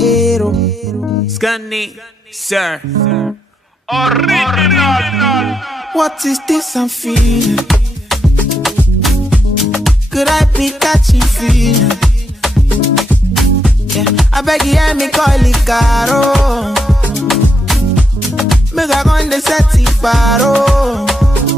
Ero. Scanny, sir. What is this I'm feeling? Could I be catching feeling? Yeah, I beg you, hear me call it caro. Make I go in the set it paro,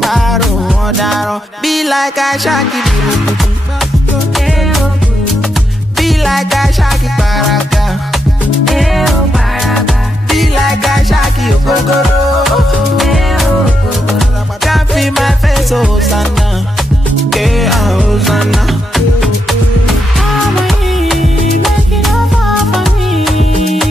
paro, daro. Be like I shaki,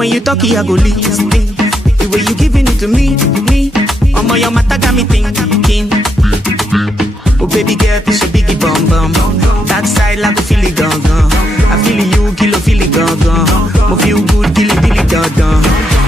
when you talk, I go listen. The way you giving it to me, me. Omo, your mata got me thinking. Oh, baby girl, this a biggie bum bum. That side like a feel it gone gone. I feel it, you kill a feel it gone gone. Mo feel good, kill it gone gone.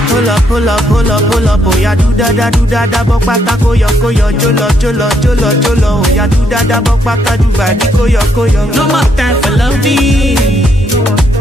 Pull up, pull up, pull up, pull up, oh yeah, do da da, do da da, bok pata koyo koyo, jolo, jolo, jolo, jolo, oh yeah, do da da, bok pata, do badi koyo koyo. No more time for loving.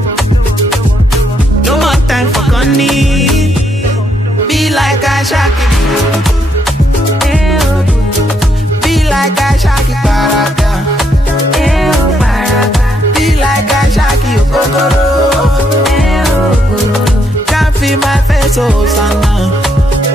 Time for gunning. Be like I shaki. Be like I shaki paraka. Be like I shaki okokoro. Can't feel my face, oh Hosanna.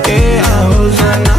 Yeah, Hosanna. Okay,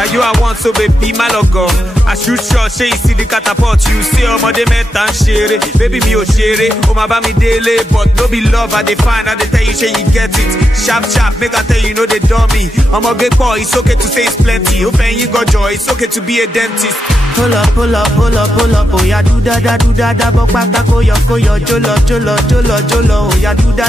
Now you I want so baby my logo. I shoot shot, you see the catapult. You say ọmọdé mẹ́ta ń ṣeré. Baby mi ò ṣeré, ó máa bá mi délé. But no be love, I dey find, I dey tell you, say you get it. Sharp sharp, make I tell you, no dey dummy. Ọmọge pọ̀, it's okay to say it's plenty. Ó fẹ́ yín gọjọ, it's okay to be a dentist. Pull up, pull up, pull up, pull up, oh yeah, do da da, do da da, bok pata koyo koyo, jolo, jolo, jolo, jolo, oh yeah, do da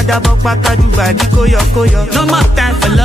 da, bok pata, do badi koyo koyo. No more time for loving.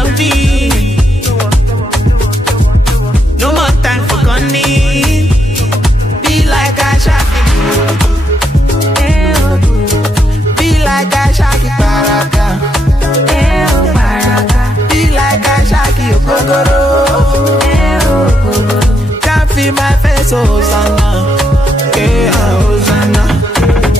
Can't feel my face, oh.